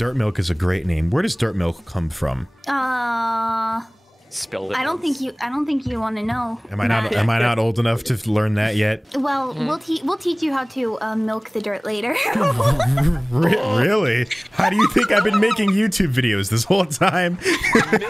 Dirt Milk is a great name. Where does Dirt Milk come from? Uh, Spilled it. I don't once. think you. I don't think you want to know. Am I not am I not old enough to learn that yet? Well, we'll teach we'll teach you how to uh, milk the dirt later. Re- really? How do you think I've been making YouTube videos this whole time? Milking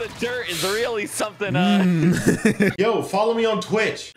the dirt is really something. Uh, Yo, follow me on Twitch.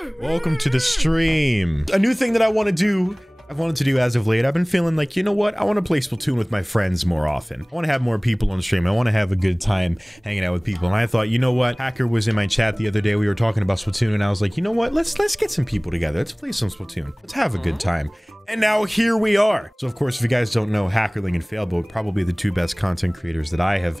Welcome to the stream. A new thing that I want to do. I've wanted to do as of late. I've been feeling like, you know what? I want to play Splatoon with my friends more often. I want to have more people on stream. I want to have a good time hanging out with people. And I thought, you know what? Hacker was in my chat the other day. We were talking about Splatoon, and I was like, you know what? Let's let's get some people together. Let's play some Splatoon. Let's have a good time. And now here we are. So of course, if you guys don't know, Hackerling and Failboat probably the two best content creators that I have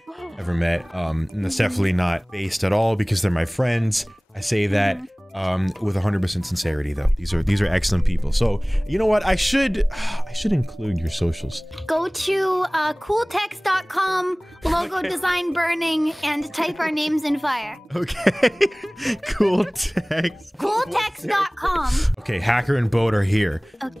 ever met. Um, and that's definitely not based at all because they're my friends. I say that um, with 100% sincerity, though. These are these are excellent people. So you know what? I should I should include your socials. Go to uh, cooltext.com, logo design burning, and type our names in fire. Okay. cool text. Cooltext.com. Okay, hacker and boat are here. Okay.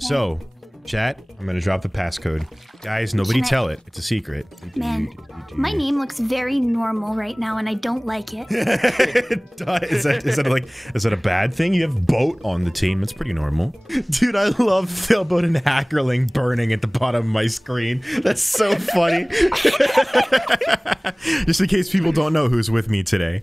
So, chat, I'm gonna drop the passcode. Guys, nobody Can I- tell it. It's a secret. Man, my name looks very normal right now, and I don't like it. is that is that like is that a bad thing? You have boat on the team. It's pretty normal. Dude, I love Failboat and Hackerling burning at the bottom of my screen. That's so funny. Just in case people don't know who's with me today.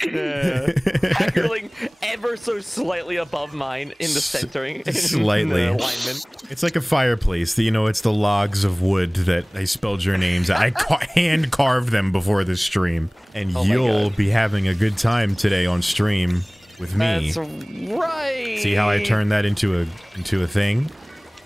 Hackerling ever so slightly above mine in the centering. in the slightly. alignment. It's like a fireplace. You know, it's the logs of wood that I spelled your names. I ca- hand carved them before the stream, and Oh you'll be having a good time today on stream with me. That's right. See how I turned that into a into a thing?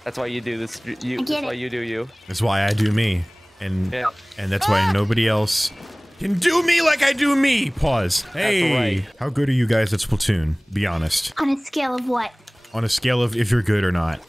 That's why you do this. You, get that's why you do you. That's why I do me, and Yeah. and that's why ah! nobody else can do me like I do me. Pause. Hey, right. how good are you guys at Splatoon? Be honest. On a scale of what? On a scale of if you're good or not.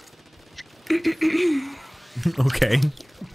okay.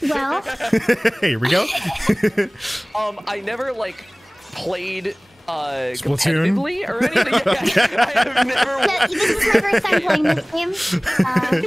Well, Here we go. Um, I never like played uh Splatoon? competitively or anything. I have never. yeah, this is my first time playing this game. Uh,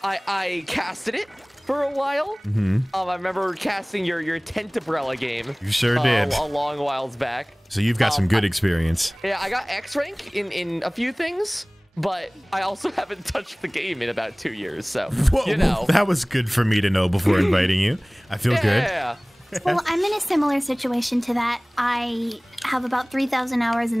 I I casted it for a while. Mm-hmm. Um, I remember casting your your Tentabrella game. You sure uh, did. A long whiles back. So you've got some Um, good I- experience. Yeah, I got X rank in in a few things, but I also haven't touched the game in about two years. So Whoa, you know. that was good for me to know before inviting you. I feel good. yeah. Well, I'm in a similar situation to that. I have about 3,000 hours in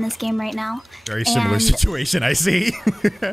this game right now. Very similar And- situation, I see.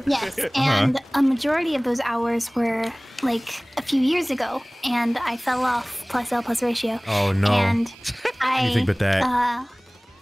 Yes, and a majority of those hours were like a few years ago, and I fell off plus L plus ratio. Oh, no. And I you think about that? Uh,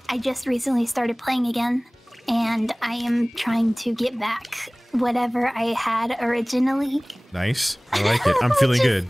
I just recently started playing again, and I am trying to get back whatever I had originally. nice. I like it. I'm feeling good.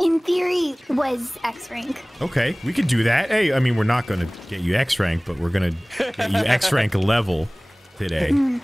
In theory, was X rank. Okay, we could do that. Hey, I mean, we're not going to get you X rank, but we're going to get you X rank level today. Hmm.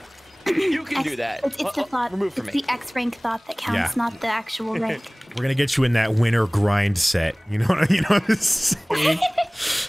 You can do that. It's, it's the thought. Remove It's from me. the X rank thought that counts, Yeah. not the actual rank. We're going to get you in that winter grind set. You know what you know what I'm saying?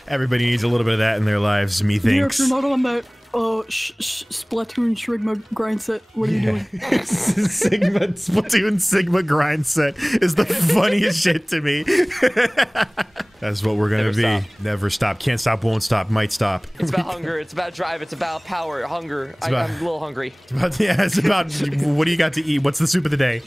Everybody needs a little bit of that in their lives, me If thinks. you're not on that uh, sh- sh- Splatoon Shrigma grind set, what are you doing? Sigma Splatoon Sigma grind set is the funniest shit to me. That's what we're gonna Never be. stop. Never stop. Can't stop. Won't stop. Might stop. It's about hunger. It's about drive. It's about power. Hunger. I, about- I'm a little hungry. But yeah, it's about what do you got to eat? What's the soup of the day?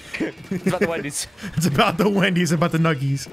It's about the Wendy's. It's about the Wendy's. About the Nuggies.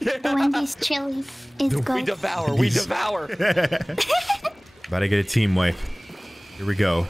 The Wendy's chili is good. We devour. We devour. About to get a team wipe. Here we go.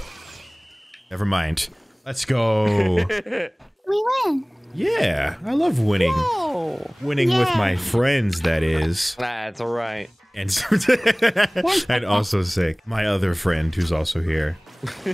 Never mind. Let's go. We win. yeah, I love winning. Oh, Winning with my friends, that is. that's all right. And, and also sick. My other friend who's also here.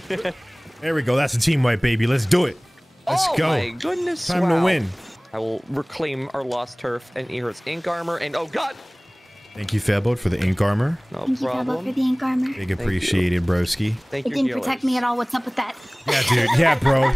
there we go. That's a team wipe, baby. Let's do it. Let's oh go. my goodness. Time wow. to win. I will reclaim our lost turf and Earth's ink armor. And oh god, Thank you, Fabot, for the ink armor. no Thank you, Fabo, for problem. the ink armor. Big appreciated, broski. Thank It you. didn't healers. protect me at all. What's up with that? Yeah, dude. Yeah, bro.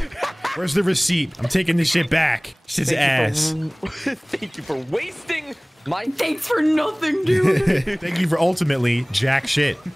Where's the receipt? I'm taking this shit back. Shit's ass. Thank you, for, thank you for wasting my. Thanks for nothing, dude. Thank you for ultimately jack shit.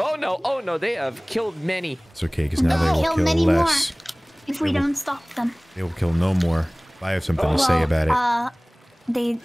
Oh no! Oh no! They have killed many. It's okay, because now they will Kill kill many less. if we will- don't stop them. They will kill no more. I have something to say about it. Uh, they,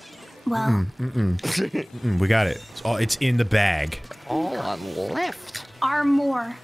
well, Mm, we got it. It's, all, it's in the bag. All on left. are more.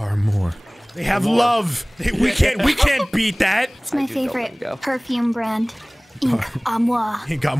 Or more. They have love. They, we can't. We can't beat that. It's my favorite perfume brand. Ink à moi. Got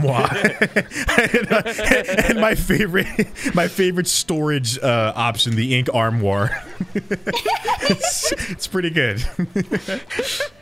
and, uh, and my favorite, my favorite storage uh, option, the ink armoire. it's, it's pretty good.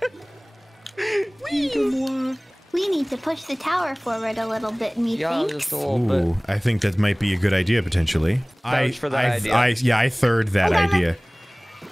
We need to push the tower forward a little bit, Yeah, methinks. just a little bit. Ooh, I think that might be a good idea potentially. I, for that I, idea. I, yeah, I third that Hold on. idea.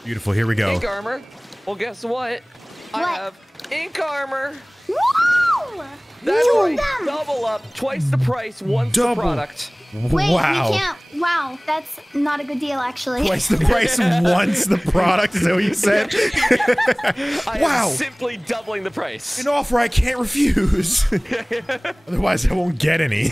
Beautiful. Here we go. Ink armor. Well, guess what? I have ink armor. Woo! That's Woo! right. Them. Double up. Twice the price. Once Double. the product. Wait, wow. we can't. Wow, that's not a good deal, actually. Twice the price once the product. Is that what you said? I Wow. am simply doubling the price. An offer I can't refuse. Otherwise, I won't get any.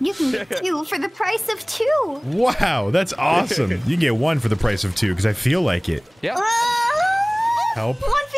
You can get two for the price of two. wow, that's awesome. You can get one for the price of two because I feel like it. yeah. Ah! Help. One fear.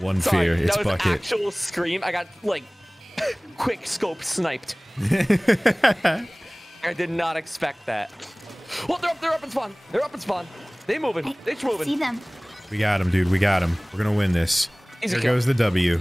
One fear. Sorry, fear. It's that was bucket. actual scream. I got like quick scope sniped. I did not expect that. Well, they're up. They're up in spawn. They're up in spawn. They moving. I They see moving. them. We got him, dude. We got him. We're gonna win this. Easy Here kill. goes the W,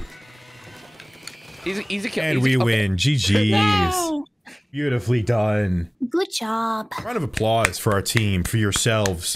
Easy, easy kill. and easy- we okay. win. GG's. Yay! Beautifully done. Good job. Round of applause for our team, for yourselves.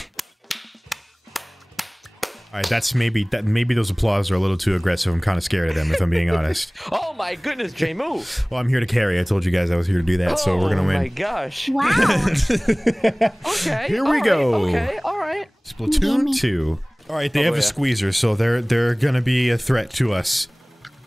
All right, that's maybe that maybe those applause are a little too aggressive. I'm kind of scared of them, if I'm being honest. Oh my goodness, J move. Well, I'm here to carry. I told you guys I was here to do that, so we're gonna oh win. Oh my gosh. Wow. Okay. Here we all right, go. Okay. All right. Splatoon two. All right, they Oh, have a squeezer, so they're they're gonna be a threat to us.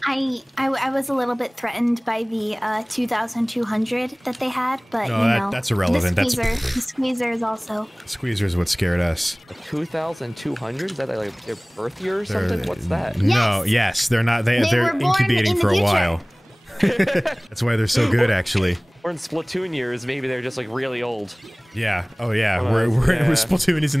I, I I was a little bit threatened by the uh, 2,200 that they had, but No, you that- know, that's irrelevant. The That's- squeezer, the squeezer is also. Squeezer is what scared us. 2,200? Is that like their birth year or They're- something? What's that? No, Yes. yes, they're not. They, They they're incubating in the for a future. while. That's why they're so good, actually. Or in Splatoon years, maybe they're just like really old. Yeah. Oh, yeah. Oh, we're, we're, yeah. Splatoon is in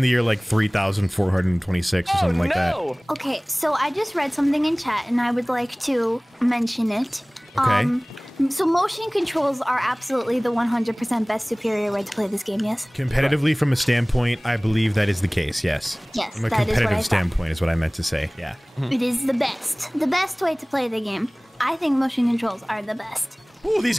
the year like 3,426 or something oh like that. no! Okay, so I just read something in chat, and I would like to mention it. Um, Okay. so motion controls are absolutely the 100% best superior way to play this game. Yes. Competitively, from a standpoint, I believe that is the case. Yes. Yes, From a that is what I competitive thought. standpoint is what I meant to say. Yeah. It is the best. The best way to play the game. I think motion controls are the best. Oh, these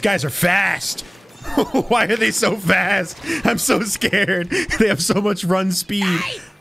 guys are fast. Why are they so fast? I'm so scared. They have so much run speed.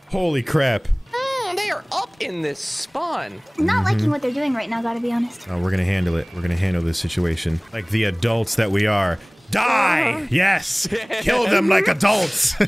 Holy crap. Mm, they are up in this spawn. I'm not Mm-hmm. liking what they're doing right now, gotta be honest. Oh, we're gonna handle it. We're gonna handle this situation like the adults that we are. Die! Uh-huh. Yes! Kill them like adults! Do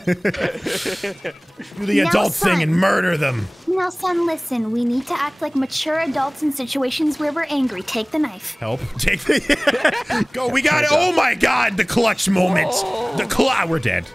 the Now, adult thing and murder them! Now, son, listen. We need to act like mature adults in situations where we're angry. Take the knife. Help. Take the. Go, we got it! Oh my god! The clutch moment! The cl- We're dead.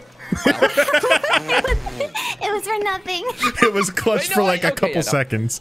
It was for nothing. It was clutch Wait, for like I- a okay, couple yeah, no. seconds.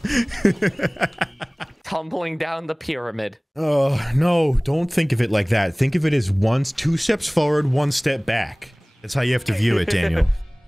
Tumbling down the pyramid. Oh, no, don't think of it like that. Think of it as one, two steps forward, one step back. That's how you have to view it, Daniel.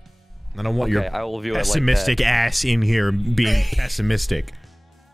I don't want Okay, your I will view it like pessimistic ass in here being pessimistic.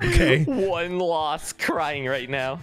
Okay, One loss, crying right now.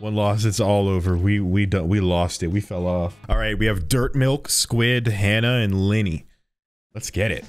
one loss, it's all over. We we don't, we lost it. We fell off. All right, we have Dirt Milk, Squid, Hannah, and Linny. Let's get it.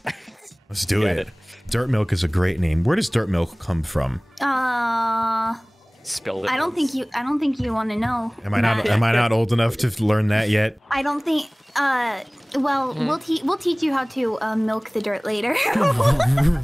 Let's do it. it. Dirt Milk is a great name. Where does Dirt Milk come from? Uh, Spilled it. I don't think you. I don't think you want to know. Am I not am I not old enough to learn that yet? I don't think. Uh, well, Hmm. we'll teach. We'll teach you how to uh, milk the dirt later.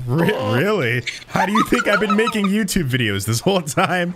Re- really? How do you think I've been making YouTube videos this whole time?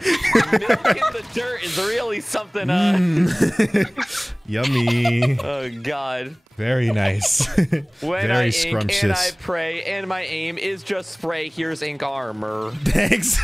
Milk in the dirt is really something. Uh, Mm. Yummy. oh God. Very nice. When Very I ink and I pray, and my aim is just spray. Here's ink armor. Thanks.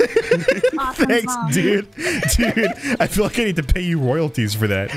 awesome Thanks, song. dude. Dude, I feel like I need to pay you royalties for that.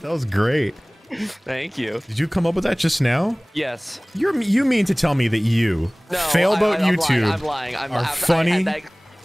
that was great. Thank you. Did you come up with that just now? Yes. You're you mean to tell me that you No. fail I- I, I'm YouTube Lying. I'm lying. I'm, are I, funny? I had, that,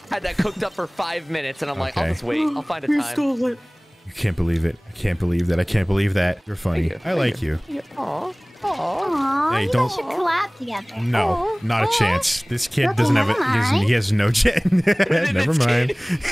had that cooked up for five minutes, and I'm like, I'll just wait. I'll find a You time. stole it. You can't believe it. I can't believe that. I can't believe that. You're funny. You. I like you. Yeah, Aw. Aw. Aw. you don't- guys should collab together. No, oh, not a oh, chance. This kid Okay, doesn't have it. He has, he has no chance. never mind.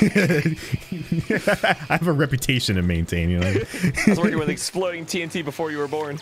I have a reputation to maintain. You know. I was working with exploding TNT before you were born.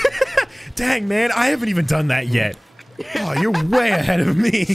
Dang man, I haven't even done that yet. Oh, you're way ahead of me.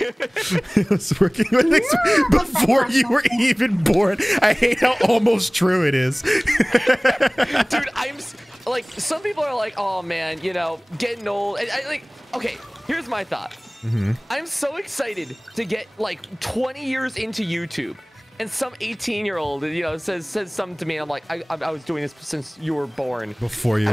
I was working with this before you were even born. I hate how almost true it is. Dude, I'm s- like, some people are like, oh man, you know, getting old. And I like, okay, here's my thought. Mm-hmm. I'm so excited to get like 20 years into YouTube. And some 18 year old, you know, says says something to me. I'm like, I, I, I was doing this since you were born. Before you I,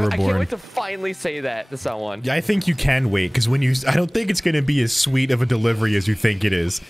were I can't wait to finally say that to someone. Yeah, I think you can wait because when you, I don't think it's gonna be as sweet of a delivery as you think it is.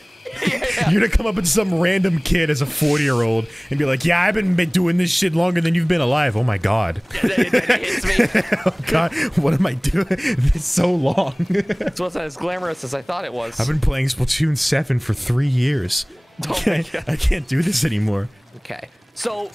You're gonna come up with some random kid as a 40 year old and be like, "Yeah, I've been been doing this shit longer than you've been alive." Oh my god, That- that- that hits me. oh god, what am I doing? It's so long. It's wasn't as glamorous as I thought it was. I've been playing Splatoon 7 for three years. Oh I can't, I can't do this anymore. Okay. So,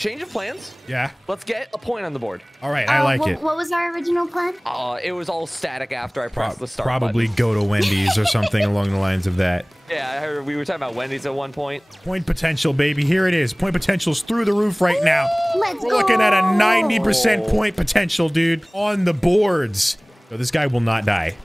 change of plans. Yeah. Let's get a point on the board. All right, I Uh, like what, it. What was our original plan? Uh, it was all static after I pressed Pro- the start probably button. go to Wendy's or something along the lines of that. Yeah, I heard we were talking about Wendy's at one point. Point potential, baby. Here it is. Point potential's through the roof right now. Let's We're go. looking at a 90% point potential, dude, on the boards. So this guy will not die.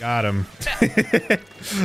Got him.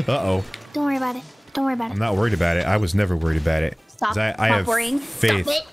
Uh-oh. Don't worry about it. Don't worry about it. I'm not worried about it. I was never worried about it. 'Cause Stop. I, I have worrying. faith. Stop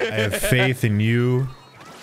it. I have faith in you.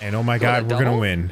And oh my god, we're gonna win.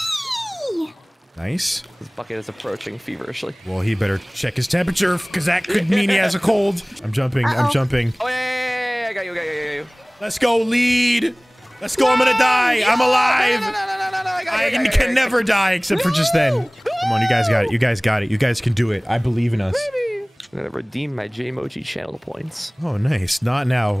Whee! Nice. This bucket is approaching feverishly. Well, he better check his temperature because that could mean he has a cold. I'm jumping. I'm jumping. Oh yeah, yeah, yeah, yeah, I got you, I got you, I got you. Let's go, lead. Let's go. I'm gonna die. I'm alive. no, no, no, no, no, no, I got you, I I got you, I can never die except for just then. Come on, you guys got it. You guys got it. You guys can do it. I believe in us. you. I'm gonna redeem my JayMoji channel points. Oh, nice. Not now. Uh,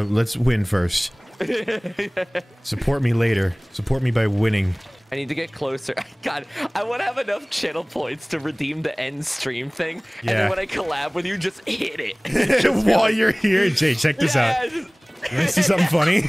uh, let's win first. Support me later. Support me by winning. I need to get closer. God, I want to have enough channel points to redeem the end stream thing. And Yeah. then when I collab with you, just hit it. While you're here, Jay, check this out. Yeah, just- You wanna see something funny?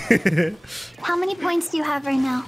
How many points do you have right now?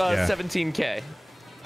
uh, Yeah. 17k.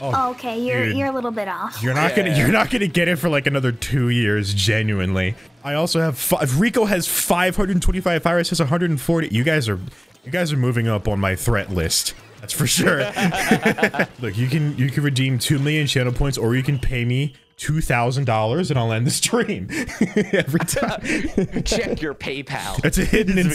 Oh, oh, okay, you're dude. you're a little bit off. You're not gonna you're not gonna get it for like another two years, genuinely. I also have five Rico has 525, Virus has 140. You guys are you guys are moving up on my threat list. That's for sure. Look, you can you can redeem two million channel points, or you can pay me two thousand dollars and I'll end the stream every time. Check your PayPal. That's a hidden in,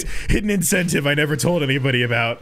hidden incentive I never told anybody about.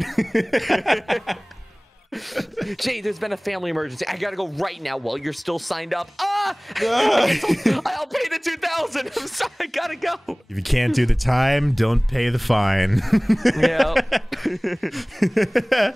Jay, there's been a family emergency. I gotta go right now while you're still signed up. Ah! I'll pay the 2000 I'm sorry, I gotta go. if you can't do the time, don't pay the fine. Yeah.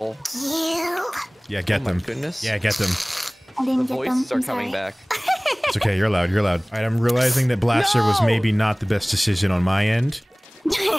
oh, yeah, get Oh them. goodness. Yeah, get them. I didn't the get them. voices are I'm coming sorry. back. It's okay. You're allowed. You're allowed. All right. I'm realizing that Blaster was maybe not the best decision on my end.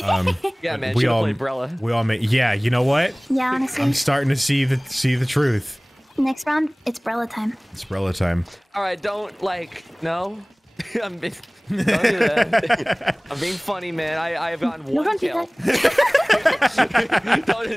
Um, Yeah, man, we all played Brella. we all made. Yeah. You know what? Yeah, honestly, I'm starting to see the see the truth. next round it's Brella time. It's Brella time. All right, don't like no. I'm being, don't do that. I'm being funny, man. I I've gotten No, one don't kill. Don't,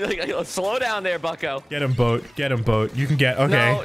like, like, slow down there, Bucko. Get him, boat. Get him, boat. You can get. Okay. No,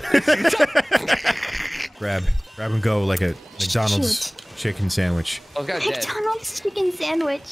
Grab. Grab and go like a McDonald's chicken sandwich. oh god, dead. McDonald's chicken sandwich.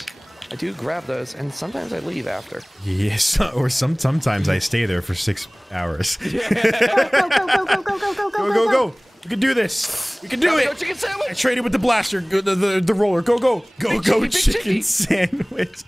I do grab those, and sometimes I leave after. Yes. Or some sometimes I stay there for six hours. Go go go go go go go go Go go go. We can do this. We can do Go it. chicken I traded with the blaster, the the, the roller. Go go go Big go chicken, big chicken chicken. sandwich.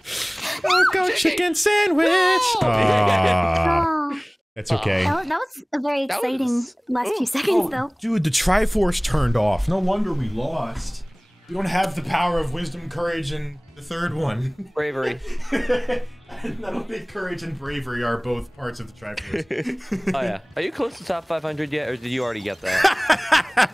Go go Chicken. chicken sandwich. No. Aw, Oh, that's okay. that, was- that was a very exciting was- last few seconds, though. Dude, the Triforce turned off. No wonder we lost. We don't have the power of wisdom, courage, and the third one. Bravery. I don't think courage and bravery are both parts of the Triforce. Oh yeah. Are you close to top 500 yet, or did you already get that?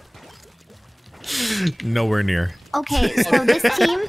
Nowhere near. Okay, so this team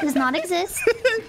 does not exist,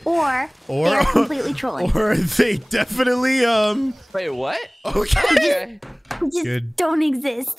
or, Or- they are completely trolling. Or they definitely um. Wait, what? Okay. Okay. They just Good. don't exist.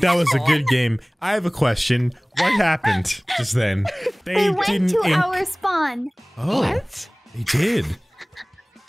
that was a good game. I have a question. What happened just then? They, They went didn't to ink- our spawn. Oh, What? they did.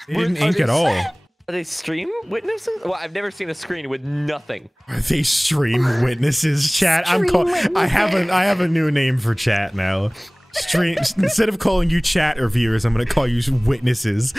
They didn't ink at all. Are Are they stream witnesses? Well, I've never seen a screen with nothing. Are they stream witnesses? Chat. I'm Stream call- I have a I have a new name for chat now. Stream instead of calling you chat or viewers, I'm gonna call you witnesses.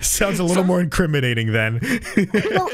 Sounds a little more incriminating then. Well,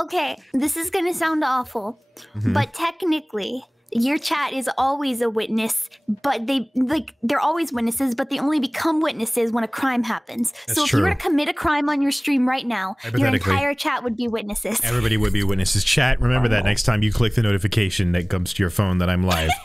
okay, this is gonna sound awful, Mm-hmm. but technically, your chat is always a witness. But they like they're always witnesses, but they only become witnesses when a crime happens. That's so if you were to commit a crime on your stream right now, your entire chat would be witnesses. Everybody would be witnesses. Chat. Remember that next time you click the notification that comes to your phone that I'm live.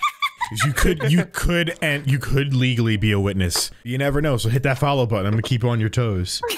'Cause You could, you could, and you could legally be a witness. You never know. So hit that follow button. I'm gonna keep you on your toes.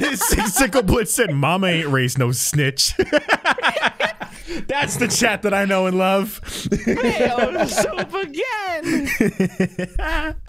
Sickle Blitz said, "Mama ain't raised no snitch." That's the chat that I know and love. Hey, oh, again.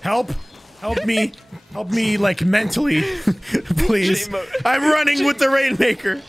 Help! Help me! Help me, like mentally, please. J-Mo- I'm running with the Rainmaker.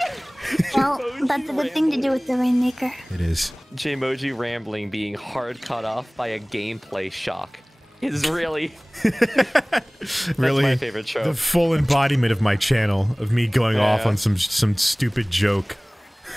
well, that's a good thing to do with the Rainmaker. It is. JayMoji rambling being hard cut off by a gameplay shock is really really my favorite show. the full embodiment of my channel of me going off on some some stupid joke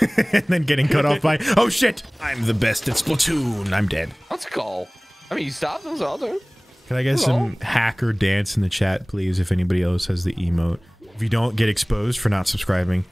and then getting cut off by oh shit! I'm the best at splatoon. I'm dead. Let's go. I mean, you stopped I'll do. can i get some hacker dance in the chat please if anybody else has the emote? If you don't get exposed for not subscribing.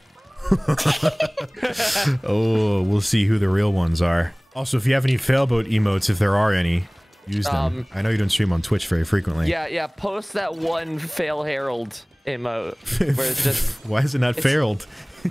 Oh we'll see who the real ones are. Also if you have any failboat emotes if there are any use them Um, i know you don't stream on twitch very frequently Yeah, yeah. Post that one fail Herald emote where it's just why is it not failed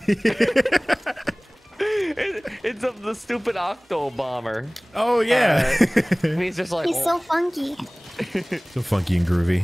it's of the stupid octo bomber. oh yeah And he's just like, He's oh, so funky. so funky and groovy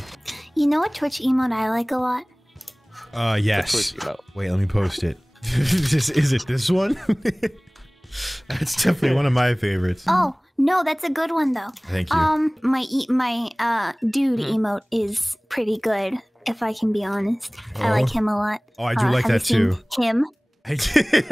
You know what Twitch emote I like a lot? Uh, yes. Wait, let me post it. is, is it this one? That's definitely one of my favorites. Oh no, that's a good one though. Thank you. Um, my e- my uh dude emote is pretty good. If I can be honest, I like Oh. him a lot. Oh, I do Uh, like that too. Him. I,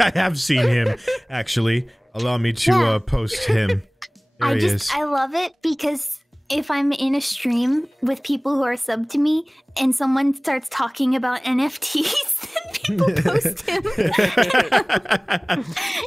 I have seen him, actually. Allow me to Yeah. uh, post him. There I he just is. I love it because if I'm in a stream with people who are sub to me and someone starts talking about NFTs, people post him.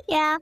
yeah.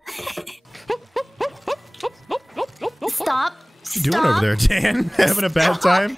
Stop. What you doing over there, Dan? Having a bad time?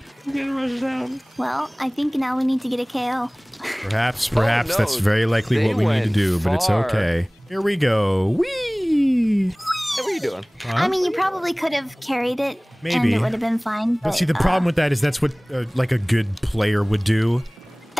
Well, I think now we need to get a KO. Perhaps, perhaps no, that's very likely they what we need to went do, but it's okay. Here we go. Whee! hey, what are you doing? I mean, you probably could have carried it, and it would have been fine. But, But see, the uh, problem with that is that's what uh, like a good player would do.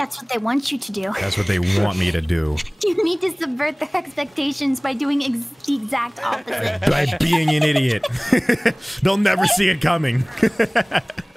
That's what they want you to do. That's what they want me to do. You need to subvert their expectations by doing ex- the exact opposite. By being an idiot. They'll never see it coming.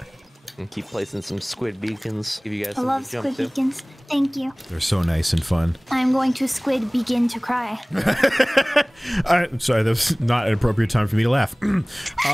And keep placing some squid beacons. Give you guys I something love squid to. beacons. Thank you. They're so nice and fun. I'm going to squid begin to cry. I, I'm sorry, that was not an appropriate time for me to laugh. um,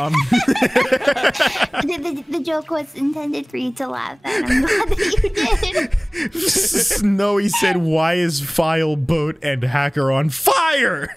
the, the, the joke was intended for you to laugh at. I'm glad that you did. Snowy said, "Why is Failboat and Hacker on fire?"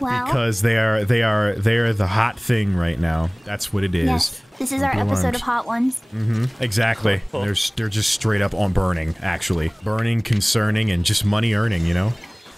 Well, Because they are, they are, they are the hot thing right now. That's what it is. yes, this is our Blue episode arms. of Hot Ones. Mm-hmm. Exactly. They're they're just straight up on burning. Actually, burning, concerning, and just money earning. You know.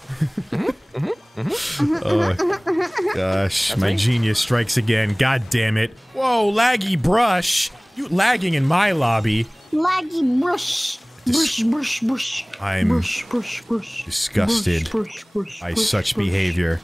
Mm-hmm. oh mm-hmm. Mm-hmm. gosh, my me. genius strikes again. God damn it! Whoa, laggy brush. You lagging in my lobby. Laggy brush. Brush, brush, brush. I'm Brush, brush, brush. disgusted Brush, brush, by brush, such brush, behavior.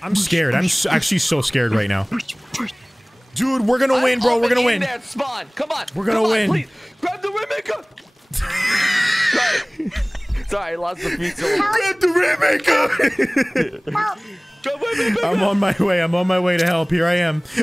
I'm scared. I'm s- actually so scared right now. Brush, brush. Dude, we're gonna win, bro. We're gonna win. That spawn. Come on. We're gonna Come on, win. Please. Grab the Rainmaker. Sorry. Sorry, I lost the few syllables. Grab the Rainmaker. Help. I'm on my way. I'm on my way to help. Here I am.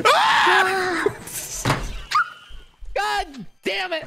God damn it.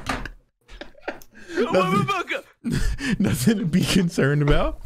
Rainmaker. Nothing to be concerned about.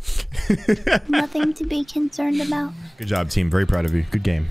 Nothing to be concerned about. Good job, team. Very proud of you. Good game.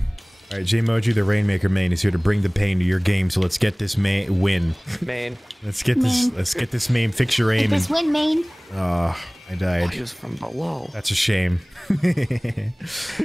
All right, JayMoji, the Rainmaker main, is here to bring the pain to your game. So let's get this main win. Man, Let's get this. Let's get this main. Fix your aim. This And, win, main. oh, I died. he was from below. That's a shame.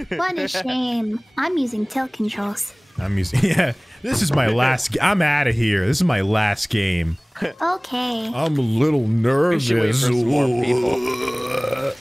What a shame. I'm using tilt controls. I'm using. Yeah, this is my last. I'm out of here. This is my last game. Okay. I'm a little nervous. should wait for some more people.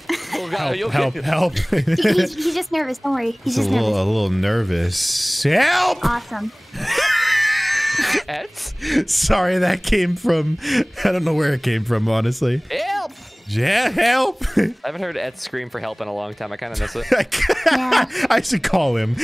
God, are you help, okay? help, help. He- he's, he's just nervous. Don't worry. He's He's a just little, nervous. a little nervous. Help! Awesome. Eds? Sorry, that came from. I don't know where it came from, honestly. Help! Yeah, help! I haven't heard Ed scream for help in a long time. I kind of miss it. Yeah. I should call him.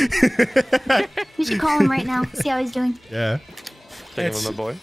We should call him right now. See how he's doing. yeah. Thinking It's- of my boy.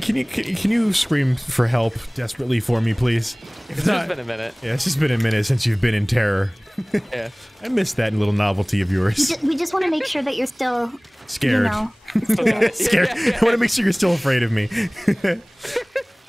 Can you can can you scream for help desperately for me, please? If It's not, been a minute. yeah, it's just been a minute since you've been in terror. Yeah. I missed that little novelty of We yours. just, we just want to make sure that you're still, Scared. you know. Scared. I want to make sure you're still afraid of me. Here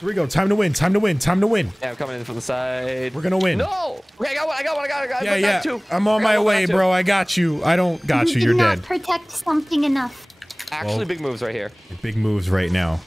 we go. Time to win. Time to win. Time to win. Yeah, I'm coming in from the side. We're gonna win. No! Okay, I got one. I got one. I got One, I got, Yeah, I got yeah. two. I'm on my one, way, got bro. I got you. I don't got you. did You're not dead. protect something enough. Actually, Well- big moves right here. Big moves right now.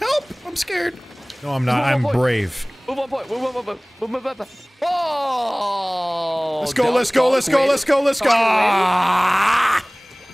Help! I'm scared. No, I'm not. I'm boy. brave. Move one point. Move one point. Move, move, move, move. Oh! Let's go. Dunk, Let's go. Let's go. Let's go. Let's go. Ah!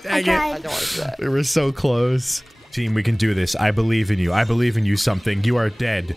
Dang I it. I don't want to do that. We were so close. Team, we can do this. I believe in you. I believe in you something. You are dead.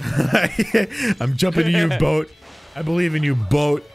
I'm jumping to you, boat. I believe in you, boat.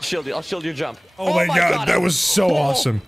Shield you. I'll shield your jump. Oh, my, god, that was so Oh, awesome.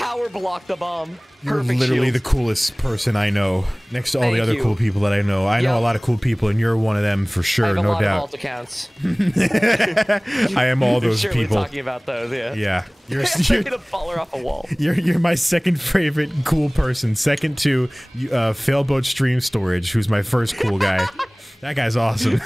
Power block the bomb. You're Perfect literally shield. the coolest person I know. Next to all the other you. cool people that I know. I know a lot of cool people, and you're one of them for sure, a no doubt. of alt accounts. I am all those Surely people. talking about those, yeah. Yeah, you're, you're gonna baller off a wall. You're you're my second favorite cool person. Second to uh, Failboat Stream Storage, who's my first cool guy. that guy's awesome.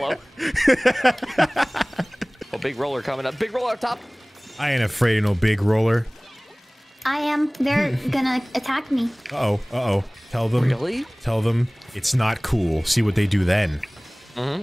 Up. oh, big roller coming up. Big roller up top. I ain't afraid of no big roller. I am. They're gonna attack me. Uh oh. Uh oh. Tell them. Really? Tell them it's not cool. See what they do then.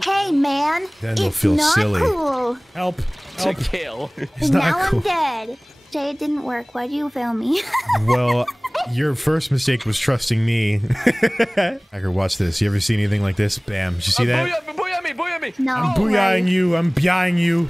Hey, man. Then they'll it's feel not silly. cool. Help. To Help. kill. It's now cool. I'm dead. Jay, it didn't work. Why'd you fail me? Well, your first mistake was trusting me. Hacker, watch this. You ever see anything like this? Bam. Did you see Oh, that? booyah, booyah me, booyah me. no. I'm booyahing you. I'm buying you.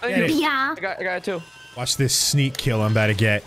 Thank you. it. Yeah. I got, I got it too. Watch this sneak kill I'm about to get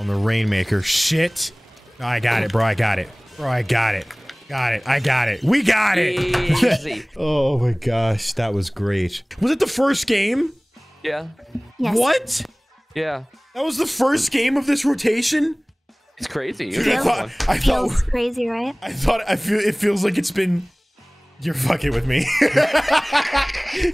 on the Rainmaker. Shit. I got it, bro. I got it. Bro, I got it. Got it. I got it. We got it. Easy. Oh my gosh, that was great. Was it the first game? yeah. Yes. What? Yeah. That was the first game of this rotation? It's crazy. You're Dude, I the thought, one. I Feels thought, crazy, right? I thought, I feel, it feels like it's been. You're fucking with me.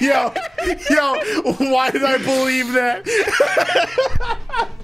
yo, yo, why did I believe that?